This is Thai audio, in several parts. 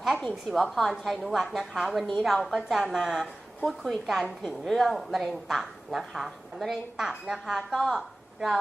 แพทย์หญิงศิวพรชัยนุวัฒน์นะคะ วันนี้เราก็จะมาพูดคุยกันถึงเรื่องมะเร็งตับนะคะมะเร็งตับนะคะก็เรา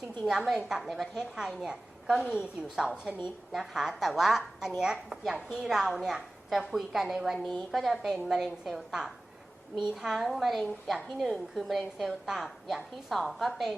จริงๆแล้วมะเร็งตับในประเทศไทยเนี่ยก็มีอยู่ 2 ชนิดนะคะ แต่ว่าอันเนี้ยอย่างที่เราเนี่ยจะคุยกันในวันนี้ก็จะเป็นมะเร็งเซลล์ตับ มีทั้งมะเร็งอย่างที่หนึ่งคือมะเร็งเซลล์ตับ อย่างที่สองก็เป็น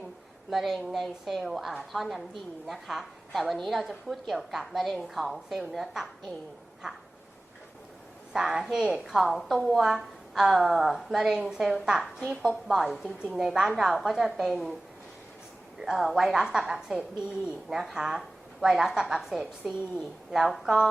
มะเร็งในเซลล์ท่อน้ำดีนะคะ แต่วันนี้เราจะพูดเกี่ยวกับมะเร็งของเซลล์เนื้อตับเองค่ะ สาเหตุของตัวมะเร็งเซลล์ตับที่พบบ่อยจริง ๆ ในบ้านเราก็จะเป็นไวรัสตับอักเสบ B นะคะ ไวรัสตับอักเสบ C แล้วก็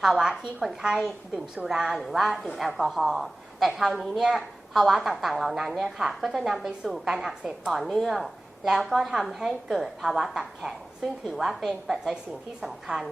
ภาวะที่คนไข้ดื่มสุราหรือว่าดื่มแอลกอฮอล์แต่คราวนี้เนี่ยภาวะต่างๆเหล่านั้นเนี่ยค่ะก็จะนำไปสู่การอักเสบต่อเนื่อง แล้วก็ทำให้เกิดภาวะตับแข็ง ซึ่งถือว่าเป็นปัจจัยสิ่งที่สำคัญ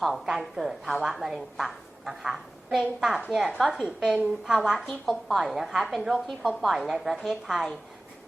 ของการเกิดภาวะมะเร็งตับนะคะมะเร็งตับเนี่ยก็ถือเป็นภาวะที่พบบ่อยนะคะ เป็นโรคที่พบบ่อยในประเทศไทย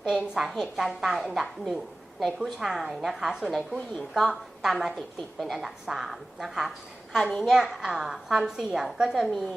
เป็นสาเหตุการตายอันดับหนึ่งในผู้ชายนะคะ ส่วนในผู้หญิงก็ตามมาติดติดๆเป็นอันดับ3นะคะ คราวนี้เนี่ยความเสี่ยงก็จะมี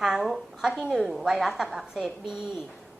ทั้งข้อที่ 1 ไวรัสตับอักเสบ B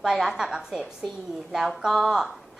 ไวรัสตับอักเสบ C แล้วก็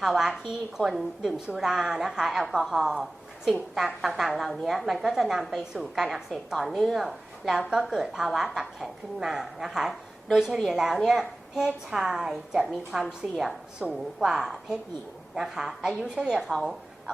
ภาวะที่คนดื่มสุรานะคะ แอลกอฮอล์สิ่งต่างๆ เหล่านี้มันก็จะนำไปสู่การอักเสบต่อเนื่อง แล้วก็เกิดภาวะตับแข็งขึ้นมานะคะ โดยเฉลี่ยแล้วเนี่ยเพศชายจะมีความเสี่ยงสูงกว่าเพศหญิงนะคะ อายุเฉลี่ยของ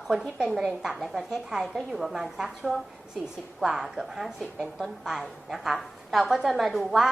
คนที่เป็นมะเร็งตับในประเทศไทยก็อยู่ประมาณสักช่วง 40 กว่าเกือบ 50 เป็นต้นไปนะคะ เราก็จะมาดูว่า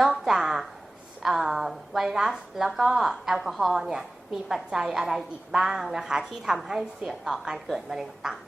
นอกจาก ไวรัสแล้วก็แอลกอฮอล์เนี่ยมีปัจจัยอะไรอีกบ้างนะคะ ที่ทำให้เสี่ยงต่อการเกิดมะเร็งตับ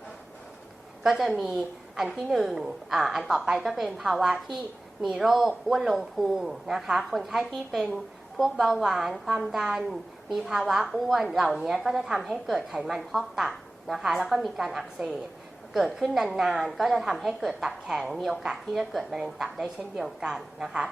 ก็จะมีอันที่หนึ่งออันต่อไปก็เป็นภาวะที่มีโรคอ้วนลงพุงนะคะ คนไข้ที่เป็นพวกเบาหวานความดัน มีภาวะอ้วนเหล่านี้ก็จะทำให้เกิดไขมันพอกตับนะคะ แล้วก็มีการอักเสบเกิดขึ้นนานๆ ก็จะทำให้เกิดตับแข็งมีโอกาสที่จะเกิดมะเร็งตับได้เช่นเดียวกันนะคะ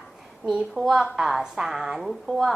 มีพวกสารพวก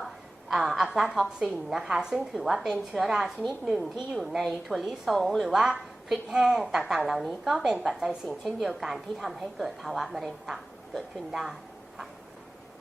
อะฟลาท็อกซินนะคะ ซึ่งถือว่าเป็นเชื้อราชนิดหนึ่งที่อยู่ในถั่วลิสงหรือว่าพริกแห้งต่างๆ เหล่านี้ก็เป็นปัจจัยสิ่งเช่นเดียวกันที่ทำให้เกิดภาวะมะเร็งตับเกิดขึ้นได้ค่ะ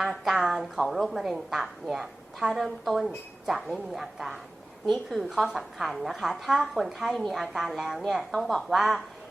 อาการของโรคมะเร็งตับเนี่ยถ้าเริ่มต้นจะไม่มีอาการ นี่คือข้อสำคัญนะคะ ถ้าคนไข้มีอาการแล้วเนี่ยต้องบอกว่า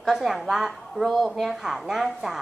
ก็แสดงว่าโรคเนี่ยค่ะน่าจะ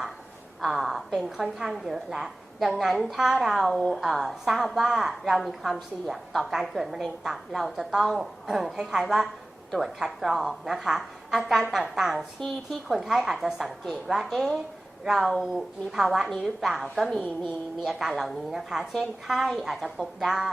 เป็นค่อนข้างเยอะแล้ว ดังนั้นถ้าเราทราบว่าเรามีความเสี่ยงต่อการเกิดมะเร็งตับ เราจะต้องคล้ายๆว่าตรวจคัดกรองนะคะ อาการต่างๆที่ที่คนไข้อาจจะสังเกตว่าเอ๊ะเรามีภาวะนี้หรือเปล่าก็มีมีมีอาการเหล่านี้นะคะ เช่นไข้อาจจะพบได้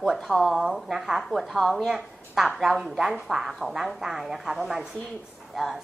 ปวดท้องนะคะ ปวดท้องเนี่ยตับเราอยู่ด้านขวาของร่างกายนะคะ ประมาณที่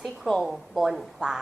ซี่โครงบนขวา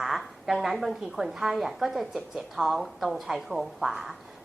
ดังนั้นบางทีคนไข้อะก็จะเจ็บเจ็บท้องตรงชายโครงขวา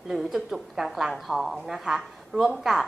หรือจุกๆกลางกลางๆท้องนะคะ ร่วมกับ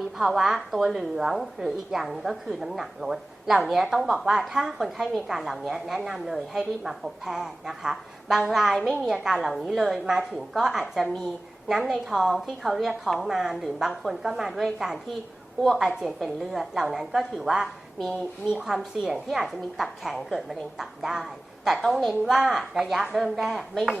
มีภาวะตัวเหลืองหรืออีกอย่างนึงก็คือน้ำหนักลด เหล่านี้ต้องบอกว่าถ้าคนไข้มีอาการเหล่านี้แนะนำเลยให้รีบมาพบแพทย์นะคะ บางรายไม่มีอาการเหล่านี้เลยมาถึงก็อาจจะมีน้ำในท้องที่เขาเรียกท้องมารหรือบางคนก็มาด้วยการที่ อ้วกอาเจียนเป็นเลือด เหล่านั้นก็ถือว่ามีมีความเสี่ยงที่อาจจะมีตับแข็งเกิดมะเร็งตับได้ แต่ต้องเน้นว่าระยะเริ่มแรกไม่มี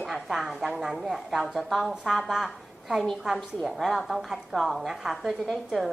อาการดังนั้นเนี่ยเราจะต้องทราบว่าใครมีความเสี่ยงและเราต้องคัดกรองนะคะ เพื่อจะได้เจอ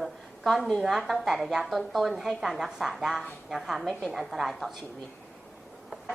ก้อนเนื้อตั้งแต่ระยะต้นๆ ให้การรักษาได้นะคะ ไม่เป็นอันตรายต่อชีวิต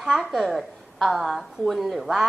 ถ้าเกิดคุณหรือว่า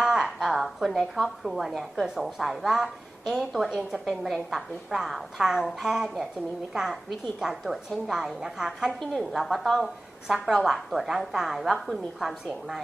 คนในครอบครัวเนี่ยเกิดสงสัยว่า เอ๊ตัวเองจะเป็นมะเร็งตับหรือเปล่า ทางแพทย์เนี่ยจะมีวิการวิธีการตรวจเช่นไรนะคะ ขั้นที่หนึ่งเราก็ต้องซักประวัติตรวจร่างกายว่าคุณมีความเสี่ยงไหม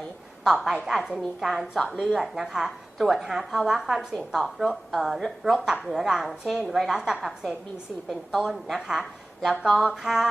ต่อไปก็อาจจะมีการเจาะเลือดนะคะ ตรวจหาภาวะความเสี่ยงต่อโรคเอ่อโรคตับเรื้อรัง เช่น ไวรัสตับอักเสบ BC เป็นต้นนะคะ แล้วก็ค่า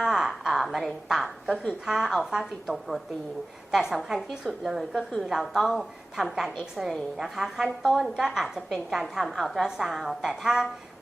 มะเร็งตับก็คือค่าอัลฟาฟีโตโปรตีน แต่สำคัญที่สุดเลยก็คือเราต้องทำการเอ็กซเรย์นะคะ ขั้นต้นก็อาจจะเป็นการทำอัลตราซาวด์แต่ถ้า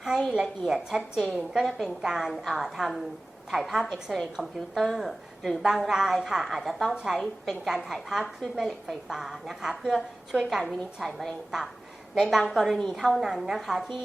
ให้ละเอียดชัดเจนก็จะเป็นการาทำถ่ายภาพเอ็กซเรย์คอมพิวเตอร์หรือบางรายค่ะ อาจจะต้องใช้เป็นการถ่ายภาพคลื่นแม่เหล็กไฟฟ้านะคะ เพื่อช่วยการวินิจฉัยมะเร็งตับ ในบางกรณีเท่านั้นนะคะที่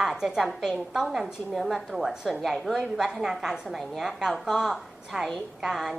อาจจะจำเป็นต้องนำชิ้นเนื้อมาตรวจส่วนใหญ่ด้วยวิวัฒนาการสมัยนี้เราก็ใช้การ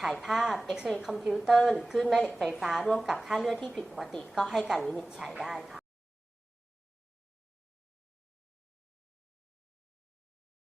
ถ่ายภาพเอ็กซเรย์คอมพิวเตอร์หรือคลื่นแม่เหล็กไฟฟ้าร่วมกับค่าเลือดที่ผิดปกติก็ให้การวินิจฉัยได้ค่ะ